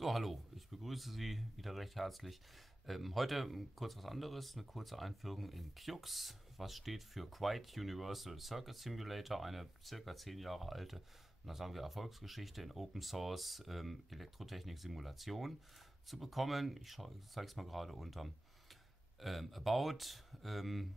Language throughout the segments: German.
So, hallo, ich begrüße Sie wieder recht herzlich. Ähm, heute kurz was anderes, eine kurze Einführung in QX. Was steht für Quite Universal Circuit Simulator, eine circa 10 Jahre alte, da sagen wir Erfolgsgeschichte in Open Source ähm, Elektrotechnik Simulation zu bekommen. Ich, zeige es mal gerade unter ähm, About, ähm,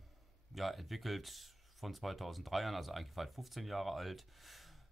ja, entwickelt von 2003 an, also eigentlich weit 15 Jahre alt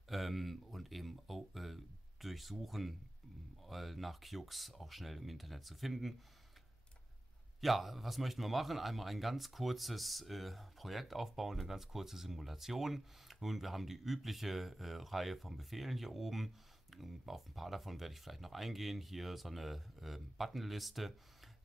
ähm, und eben oh, äh, durchsuchen nach QX auch schnell im Internet zu finden. Ja, was möchten wir machen? Einmal ein ganz kurzes äh, Projekt aufbauen, eine ganz kurze Simulation. Nun, wir haben die übliche äh, Reihe von Befehlen hier oben. Auf ein paar davon werde ich vielleicht noch eingehen. Hier so eine äh, Buttonliste,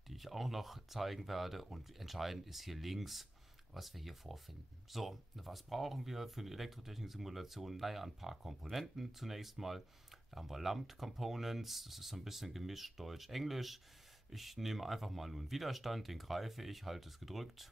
die ich auch noch zeigen werde. Und entscheidend ist hier links, was wir hier vorfinden. So, was brauchen wir für eine Elektrotechnik-Simulation? Naja, ein paar Komponenten zunächst mal. Da haben wir Lumped Components, das ist so ein bisschen gemischt Deutsch-Englisch. Ich nehme einfach mal nur einen Widerstand, den greife ich, halte es gedrückt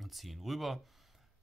und ziehe ihn rüber.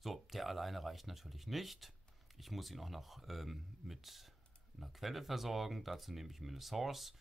So, der alleine reicht natürlich nicht. Ich muss ihn auch noch ähm, mit einer Quelle versorgen. Dazu nehme ich mir eine Source.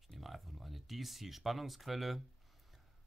Ich nehme einfach nur eine DC-Spannungsquelle.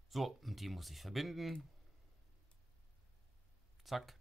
So, und die muss ich verbinden. Zack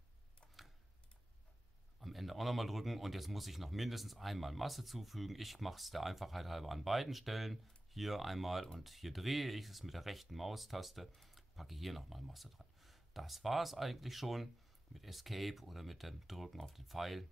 am Ende auch nochmal drücken und jetzt muss ich noch mindestens einmal Masse zufügen. Ich mache es der Einfachheit halber an beiden Stellen. Hier einmal und hier drehe ich es mit der rechten Maustaste, packe hier nochmal Masse dran. Das war es eigentlich schon mit Escape oder mit dem Drücken auf den Pfeil.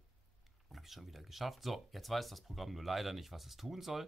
Habe ich schon wieder geschafft. So, jetzt weiß das Programm nur leider nicht, was es tun soll.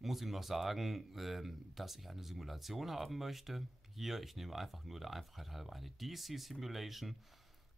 Muss ihm noch sagen, ähm, dass ich eine Simulation haben möchte. Hier, ich nehme einfach nur der Einfachheit halber eine DC Simulation.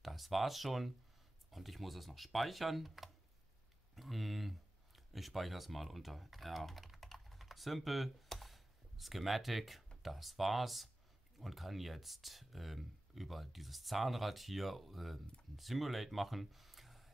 Das war's schon. Und ich muss es noch speichern. Hm, ich speichere es mal unter R Simple Schematic. Das war's. Und kann jetzt ähm, über dieses Zahnrad hier ähm, Simulate machen.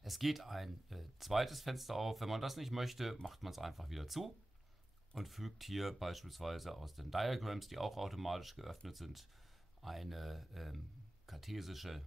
Es geht ein äh, zweites Fenster auf. Wenn man das nicht möchte, macht man es einfach wieder zu und fügt hier beispielsweise aus den Diagrams, die auch automatisch geöffnet sind, eine ähm, kartesische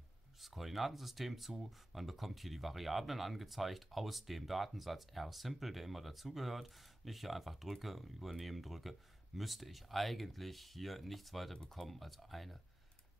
Koordinatensystem zu. Man bekommt hier die Variablen angezeigt aus dem Datensatz R-Simple, der immer dazugehört. Wenn ich hier einfach drücke, übernehmen drücke, müsste ich eigentlich hier nichts weiter bekommen als eine,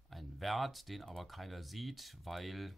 einen Wert, den aber keiner sieht, weil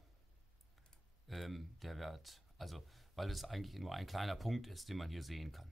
ähm, der Wert, also weil es eigentlich nur ein kleiner Punkt ist, den man hier sehen kann.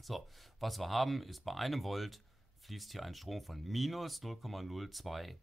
So, was wir haben, ist bei einem Volt fließt hier ein Strom von minus 0,02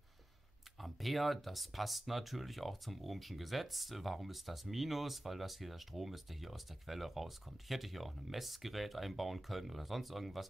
Ampere. Das passt natürlich auch zum Ohmschen Gesetz. Warum ist das Minus? Weil das hier der Strom ist, der hier aus der Quelle rauskommt. Ich hätte hier auch ein Messgerät einbauen können oder sonst irgendwas.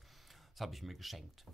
Das habe ich mir geschenkt.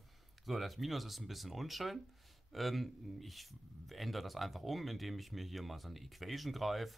So, das Minus ist ein bisschen unschön. Ähm, ich ändere das einfach um, indem ich mir hier mal so eine Equation greife.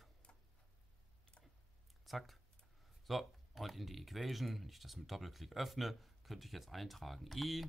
Zack. So, und in die Equation, wenn ich das mit Doppelklick öffne, könnte ich jetzt eintragen i.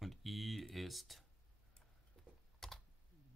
Und i ist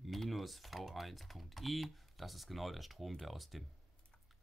minus V1.i. Das ist genau der Strom, der aus, dem,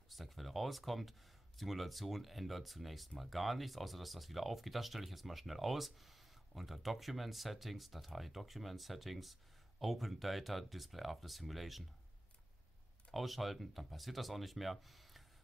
aus der Quelle rauskommt. Simulation ändert zunächst mal gar nichts, außer dass das wieder aufgeht. Das stelle ich jetzt mal schnell aus. Unter Document Settings, Datei Document Settings, Open Data Display After Simulation ausschalten, dann passiert das auch nicht mehr.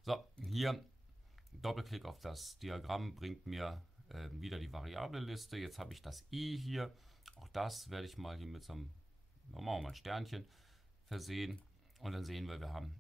So, hier Doppelklick auf das Diagramm bringt mir äh, wieder die Variableliste. Jetzt habe ich das i hier. Auch das werde ich mal hier mit so einem mal ein Sternchen versehen und dann sehen wir, wir haben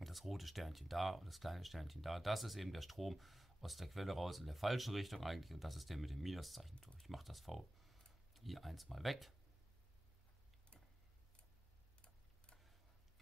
das rote Sternchen da und das kleine Sternchen da. Das ist eben der Strom aus der Quelle raus in der falschen Richtung eigentlich und das ist der mit dem Minuszeichen durch. Ich mache das VI1 mal weg.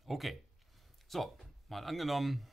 Okay, so, mal angenommen,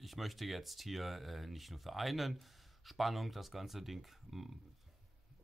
ich möchte jetzt hier äh, nicht nur für eine Spannung das ganze Ding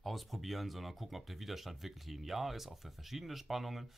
ausprobieren, sondern gucken, ob der Widerstand wirklich linear ist, auch für verschiedene Spannungen.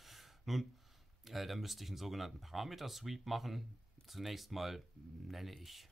Nun, äh, da müsste ich einen sogenannten Parameter-Sweep machen. Zunächst mal nenne ich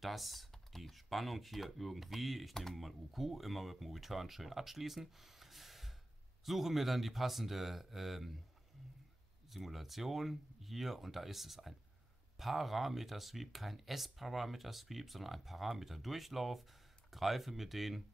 das die Spannung hier irgendwie, ich nehme mal UQ, immer mit dem Return schön abschließen. Suche mir dann die passende ähm, Simulation hier und da ist es ein Parameter-Sweep, kein S-Parameter-Sweep, sondern ein Parameter-Durchlauf. Greife mir den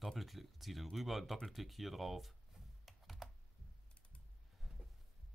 Doppelklick, ziehe den rüber, Doppelklick hier drauf,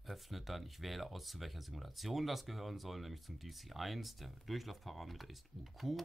öffnet dann, ich wähle aus, zu welcher Simulation das gehören soll, nämlich zum DC1. Der Durchlaufparameter ist UQ.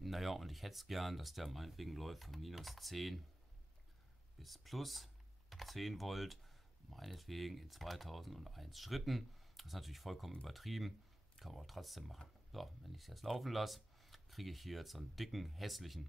Naja, und ich hätte es gern, dass der meinetwegen läuft von minus 10 bis plus 10 Volt, meinetwegen in 2001 Schritten. Das ist natürlich vollkommen übertrieben, kann man trotzdem machen. So, wenn ich es jetzt laufen lasse, kriege ich hier jetzt so einen dicken, hässlichen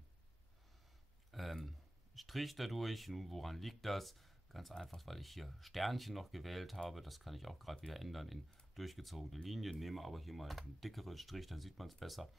ähm, Strich dadurch. Nun, woran liegt das? Ganz einfach, weil ich hier Sternchen noch gewählt habe. Das kann ich auch gerade wieder ändern in durchgezogene Linien. Nehme aber hier mal einen dickeren Strich, dann sieht man es besser.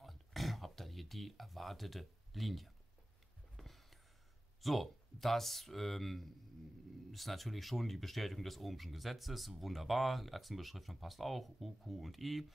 Und habe dann hier die erwartete Linie. So, das ähm, ist natürlich schon die Bestätigung des Ohmschen Gesetzes. Wunderbar, die Achsenbeschriftung passt auch, U, Q und I.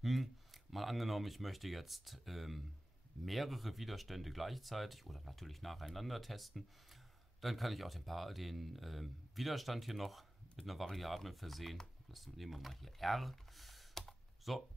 Hm. Mal angenommen, ich möchte jetzt ähm, mehrere Widerstände gleichzeitig oder natürlich nacheinander testen. Dann kann ich auch den, pa den ähm, Widerstand hier noch mit einer Variable versehen. Das nehmen wir mal hier R. So,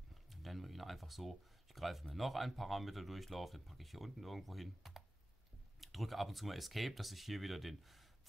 nennen wir ihn einfach so. Ich greife mir noch einen Parameterdurchlauf, den packe ich hier unten irgendwo hin. Drücke ab und zu mal Escape, dass ich hier wieder den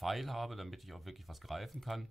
Pfeil habe, damit ich auch wirklich was greifen kann.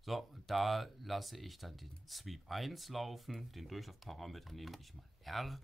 So, da lasse ich dann den Sweep 1 laufen. Den Durchlaufparameter nehme ich mal R.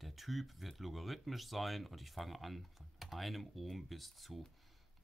Der Typ wird logarithmisch sein und ich fange an von einem Ohm bis zu,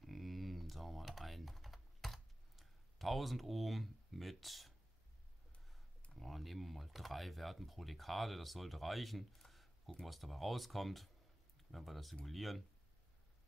mh, hm, sagen wir mal, 1000 Ohm mit, oh, nehmen wir mal drei Werten pro Dekade, das sollte reichen. Gucken, was dabei rauskommt, wenn wir das simulieren.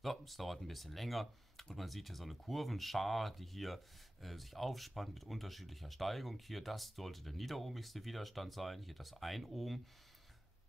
So, es dauert ein bisschen länger und man sieht hier so eine Kurvenschar, die hier äh, sich aufspannt mit unterschiedlicher Steigung. Hier, das sollte der niederohmigste Widerstand sein, hier das 1 Ohm.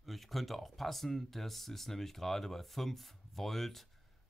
Ich könnte auch passen, das ist nämlich gerade bei 5 Volt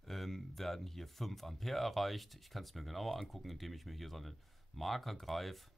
ähm, werden hier 5 Ampere erreicht. Ich kann es mir genauer angucken, indem ich mir hier so einen Marker greife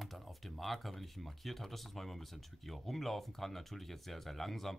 und dann auf dem Marker, wenn ich ihn markiert habe, dass es manchmal ein bisschen trickier rumlaufen kann. Natürlich jetzt sehr, sehr langsam,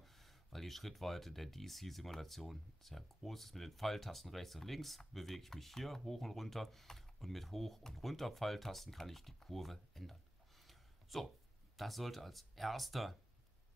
weil die Schrittweite der DC-Simulation sehr groß ist. Mit den Pfeiltasten rechts und links bewege ich mich hier hoch und runter und mit Hoch- und Runter Pfeiltasten kann ich die Kurve ändern. So, das sollte als erster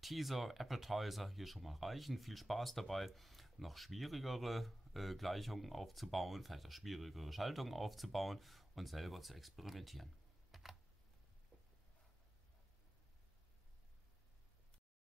Teaser, Appetizer hier schon mal reichen. Viel Spaß dabei, noch schwierigere äh, Gleichungen aufzubauen, vielleicht auch schwierigere Schaltungen aufzubauen und selber zu experimentieren.